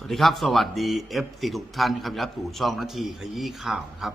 สวัสดีครับ สวัสดีเอฟซีทุกท่านครับรับสู่ช่องนาทีขยี้ข่าวนะครับ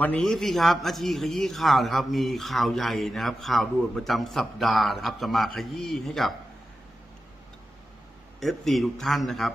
วันนี้พี่ครับนาทีขยี้ข่าวนะครับ มีข่าวใหญ่นะครับ ข่าวด่วนประจำสัปดาห์นะครับ จะมาขยี้ให้กับเอฟซีทุกท่านนะครับ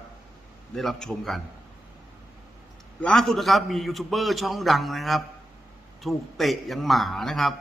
ได้รับชมกัน ล่าสุดนะครับ มียูทูบเบอร์ช่องดังนะครับ ถูกเตะยังหมานะครับ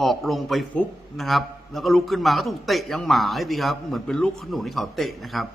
ออกลงไปฟุบนะครับ แล้วก็ลุกขึ้นมาก็ถูกเตะยังหมาสิครับ เหมือนเป็นลูกขนุนที่เขาเตะนะครับ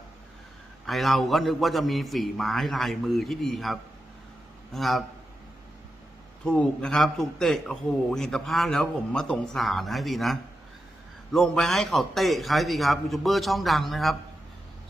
ไอเราก็นึกว่าจะมีฝีไม้ลายมือที่ดีครับนะครับ ถูกนะครับ ถูกเตะโอ้โหเห็นสภาพแล้วผมมาสงสารนะสินะลงไปให้เขาเตะใครสิครับยูทูบเบอร์ช่องดังนะครับ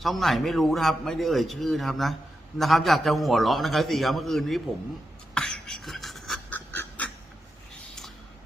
ช่องไหนไม่รู้นะครับ ไม่ได้เอ่ยชื่อนะครับนะนะครับ อยากจะหัวเราะนะครับสิครับเมื่อคืนนี้ผม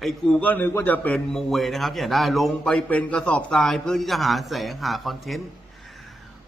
ไอ้กูก็นึกว่าจะเป็นมวยนะครับเนี่ยได้ลงไปเป็นกระสอบทรายเพื่อที่จะหาแสงหาคอนเทนต์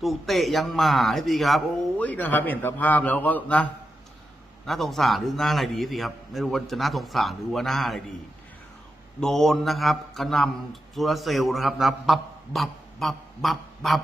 ถูกเตะยังหมาไอ้สิครับ โอ้ยนะครับ เห็นสภาพแล้วก็นะน่าสงสารหรือหน้าอะไรดีสิครับ ไม่รู้ว่าจะน่าสงสารหรือว่าหน้าอะไรดี โดนนะครับกระหนำโซลาร์เซลล์นะครับนะบับบับบับบับบับ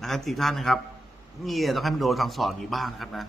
นะครับสี่ท่านนะครับนี่ต้องให้มันโดนทางสอนนี้บ้างนะครับนะ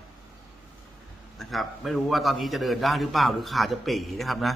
นะครับ ไม่รู้ว่าตอนนี้จะเดินได้หรือเปล่าหรือขาจะเป๋นะครับนะ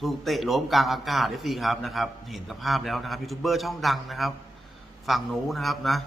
ถูกเตะล้มกลางอากาศได้สิครับนะครับ เห็นสภาพแล้วนะครับยูทูบเบอร์ช่องดังนะครับ ฝั่งนู้นนะครับนะ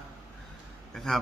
นะครับ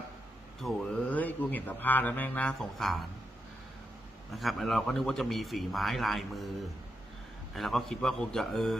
โถเอ้ยกูเห็นสภาพแล้วแม่งน่าสงสารนะครับไอเราก็นึกว่าจะมีฝีไม้ลายมือไอเราก็คิดว่าคงจะเออ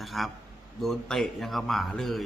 นะครับ โดนเตะยังกับหมาเลย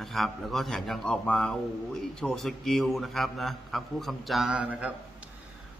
นะครับ แล้วก็แถมยังออกมาโอ้ยโชว์สกิลนะครับนะคำพูดคำจานะครับ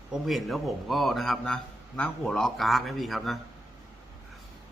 ผมเห็นแล้วผมก็นะครับนะนั่งหัวล้อกากนะพี่ครับนะ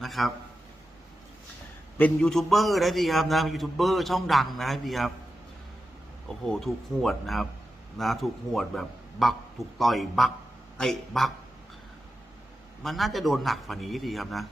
นะครับ เป็นยูทูบเบอร์นะพี่ครับนะยูทูบเบอร์ช่องดังนะพี่ครับโอ้โหถูกหวดนะครับ นะถูกหวดแบบบักถูกต่อยบักเตะบัก มันน่าจะโดนหนักกว่านี้สิครับนะ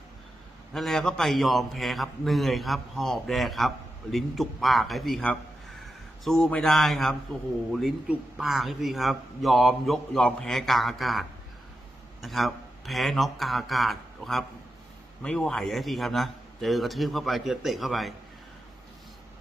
นั่นแล้วก็ไปยอมแพ้ครับ เหนื่อยครับ หอบแดกครับ ลิ้นจุกปากไอ้สิครับ สู้ไม่ได้ครับโอ้โหลิ้นจุกปากไอ้สิครับ ยอมยกยอมแพ้กลางอากาศนะครับ แพ้น็อกกลางอากาศครับ ไม่ไหวไอ้สิครับนะ เจอกระทืบเข้าไปเจอเตะเข้าไป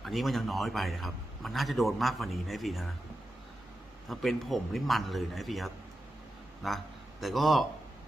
อันนี้มันยังน้อยไปนะครับ มันน่าจะโดนมากกว่านี้นะพี่นะ ถ้าเป็นผมนี่มันเลยนะพี่ครับนะแต่ก็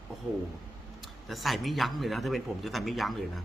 โอ้โหจะใส่ไม่ยั้งเลยนะถ้าเป็นผมจะใส่ไม่ยั้งเลยนะ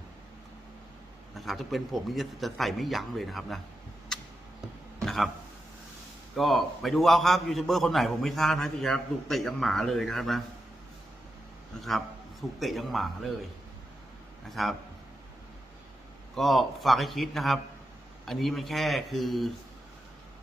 นะครับถ้าเป็นผมนี่จะจะใส่ไม่ยั้งเลยนะครับนะนะครับ ก็ไปดูเอาครับยูทูบเบอร์คนไหนผมไม่ทราบนะพี่ครับถูกเตะยังหมาเลยนะครับนะนะครับถูกเตะยังหมาเลยนะครับ ก็ฝากให้คิดนะครับ อันนี้มันแค่คือ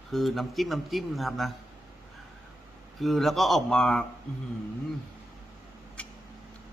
คือน้ำจิ้มน้ำจิ้มนะครับนะ คือแล้วก็ออกมาอื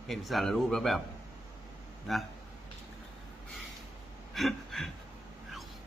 เห็นสารรูปแล้วแบบนะ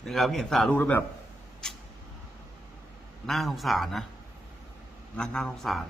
นะครับเห็นสารรูปแล้วแบบน่าสงสารนะนะน่าสงสาร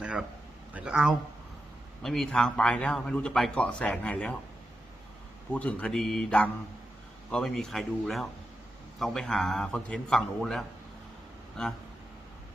นะครับ แต่ก็เอา ไม่มีทางไปแล้ว ไม่รู้จะไปเกาะแสงไหนแล้ว พูดถึงคดีดัง ก็ไม่มีใครดูแล้ว ต้องไปหาคอนเทนต์ฝั่งนู้นแล้วนะ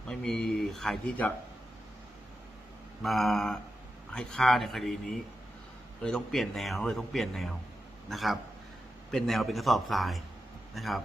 ไม่มีใครที่จะมาให้ค่าในคดีนี้ เลยต้องเปลี่ยนแนวเลยต้องเปลี่ยนแนวนะครับ เป็นแนวเป็นกระสอบทรายนะครับ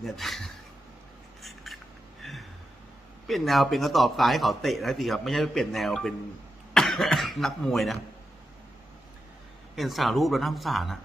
เนี่ยเปลี่ยนแนวเป็นกระสอบทรายให้เขาเตะแล้วสิครับ ไม่ใช่เปลี่ยนแนวเป็นนักมวยนะ เห็นสารรูปแล้วน้ำสารอะ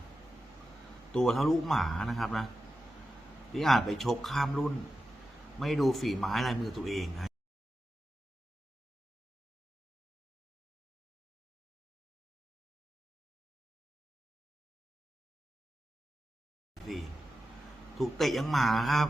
ตัวเท่าลูกหมานะครับนะที่อาจไปชกข้ามรุ่น ไม่ดูฝีไม้ลายมือตัวเองนะสี่ถูกเตะยังหมาครับ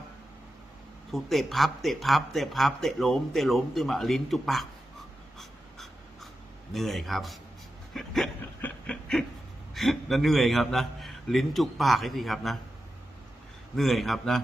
ถูกเตะพับ เตะพับ เตะพับ เตะล้ม เตะล้มเตะหมาลิ้นจุกปาก เหนื่อยครับ นั่นเหนื่อยครับนะลิ้นจุกปากให้สิครับนะ เหนื่อยครับนะ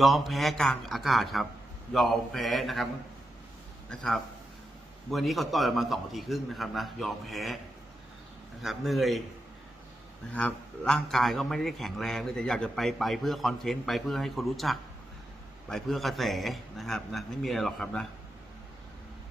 ยอมแพ้กลางอากาศครับ ยอมแพ้นะครับนะครับเมื่อนี้เขาต่อยประมาณสองนาทีครึ่งนะครับนะยอมแพ้นะครับ เหนื่อยนะครับ ร่างกายก็ไม่ได้แข็งแรงเลยแต่อยากจะไปไปเพื่อคอนเทนต์ไปเพื่อให้คนรู้จัก ไปเพื่อกระแสนะครับนะไม่มีอะไรหรอกครับนะ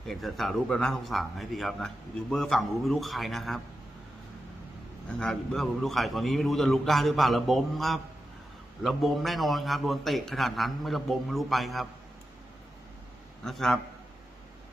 เห็นสารรูปแล้วน่าสงสารนะสิครับนะยูทูบเบอร์ฝั่งรู้ไม่รู้ใครนะครับ นะครับยูทูบเบอร์ผมไม่รู้ใครตอนนี้ไม่รู้จะลุกได้หรือเปล่าระบมครับระบมแน่นอนครับโดนเตะขนาดนั้นไม่ระบมไม่รู้ไปครับ นะครับ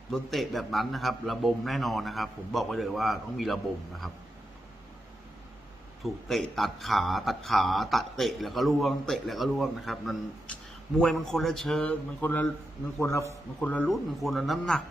โดนเตะแบบนั้นนะครับ ระบมแน่นอนนะครับ ผมบอกไว้เลยว่าต้องมีระบมนะครับ ถูกเตะตัดขาตัดขาตัดเตะแล้วก็ล่วงเตะแล้วก็ล่วงนะครับ มันมวยมันคนละเชิงมันคนละมันคนละมันคนละรุ่นมันคนละน้ำหนัก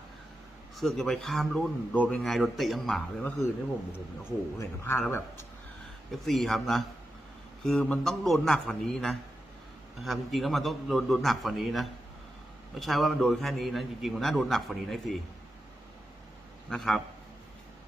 เสือกจะไปข้ามรุ่น โดนเป็นไง โดนเตะยังหมาเลยเมื่อคืนนี่ผมผมโอ้โหเห็นสภาพแล้วแบบเอฟซีครับนะ คือมันต้องโดนหนักกว่านี้นะนะครับจริงๆแล้วมันต้องโดนโดนหนักกว่านี้นะไม่ใช่ว่ามันโดนแค่นี้นะจริงๆมันน่าโดนหนักกว่านี้นะสินะครับ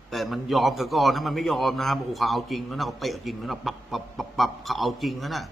แต่มันยอมซะก่อนถ้ามันไม่ยอมนะครับโอ้โหเขาเอาจริงแล้วนะเขาเตะจริงแล้วนะปับปับปับปับเขาเอาจริงแล้วนะ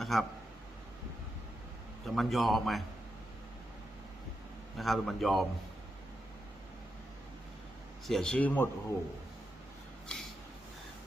นะครับแต่มันยอมไหมนะครับแต่มันยอม เสียชื่อหมดโอ้โห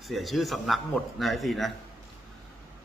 เสียชื่อสำนักหมดนะไอสินะ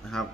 นะครับ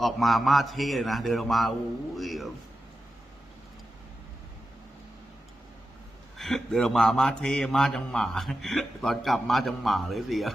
ออกมามาเท่เลยนะ เดินออกมาโอ้ยเดินออกมามาเท่มาจังหมา ตอนกลับมาจังหมาเลยเสีย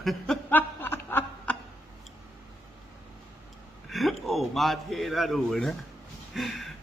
โอ้มาเท่น่าดูนะ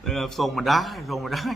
นะครับทรงมาได้ทรงมาได้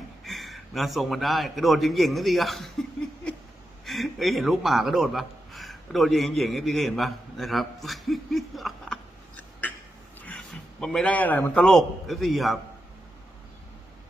นะทรงมาได้ กระโดดยิงๆนี่สิครับเคยเห็นลูกหมากระโดดปะกระโดดยิงๆนี่พี่เคยเห็นปะนะครับ มันไม่ได้อะไรมันตลกไอ้สิครับ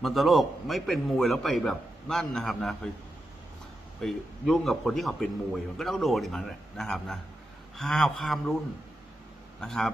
มันตลกไม่เป็นมวยแล้วไปแบบนั่นนะครับ นะไปไปยุ่งกับคนที่เขาเป็นมวยมันก็ต้องโดนอย่างนั้นแหละนะครับ นะห้าวข้ามรุ่นนะครับ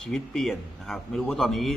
ชีวิตเปลี่ยนนะครับ ไม่รู้ว่าตอนนี้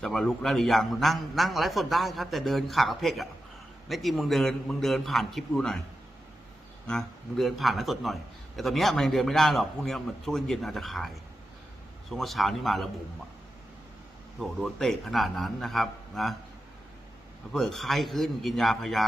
จะมาลุกได้หรือยังนั่งนั่งไลฟ์สดได้ครับ แต่เดินขากระเพกอะในจริงมึงเดินมึงเดินผ่านคลิปดูหน่อยนะมึงเดินผ่านไลฟ์สดหน่อย แต่ตอนเนี้ยมันยังเดินไม่ได้หรอกพรุ่งนี้มันช่วงเย็นอาจจะขาย ช่วงเช้านี่มาระบมอะโถโดนเตะขนาดนั้นนะครับ นะเผื่อไข้ขึ้นกินยาพยา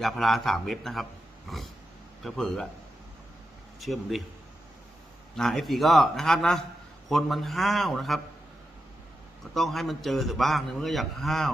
ยาพาราสามเม็ดนะครับถ้าเผื่ออะเชื่อผมดินะเอฟซีก็นะครับนะ คนมันห้าวนะครับ ก็ต้องให้มันเจอเสียบ้างในเมื่ออยากห้าว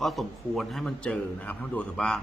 ก็สมควรให้มันเจอนะครับให้มันโดนเสียบ้าง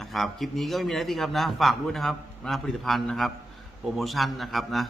นะครับคลิปนี้ก็ไม่มีอะไรที่ครับนะ ฝากด้วยนะครับนะผลิตภัณฑ์นะครับ โปรโมชั่นนะครับนะ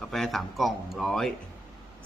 กาแฟสามกล่องร้อย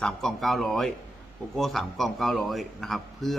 สามกล่องเก้าร้อยโกโก้สามกล่องเก้าร้อยนะครับ เพื่อ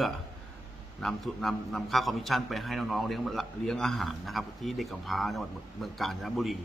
นำทุนำนำค่าคอมมิชชั่นไปให้น้องๆเลี้ยงเลี้ยงอาหารนะครับ ที่เด็กกำพร้าจังหวัดเมืองกาญจนบุรี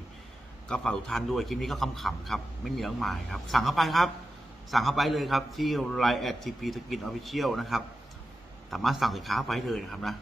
ก็ฝากทุกท่านด้วยคลิปนี้ก็ขำๆครับ ไม่มีเรื่องหมายครับ สั่งเข้าไปครับ สั่งเข้าไปเลยครับ ที่ Line แอดทีพีสกินออฟฟิเชียลนะครับ สามารถสั่งสินค้าเข้าไปเลยนะครับนะ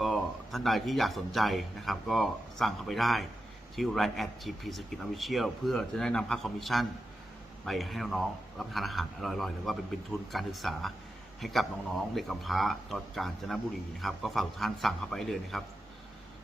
ก็ท่านใดที่อยากสนใจนะครับ ก็สั่งเข้าไปได้ที่ Line แอดทีพีสกินออฟฟิเชียลเพื่อจะได้นำค่าคอมมิชชั่น ไปให้น้องๆรับทานอาหารอร่อยๆแล้วก็เป็นเป็นทุนการศึกษาให้กับน้องๆเด็กกำพร้าตอนกาญจนบุรีนะครับ ก็ฝากท่านสั่งเข้าไปเลยนะครับ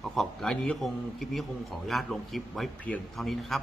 ก็ขอไลน์นี้คงคลิปนี้คงขออนุญาตลงคลิปไว้เพียงเท่านี้นะครับ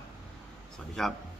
สวัสดีครับ